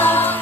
love.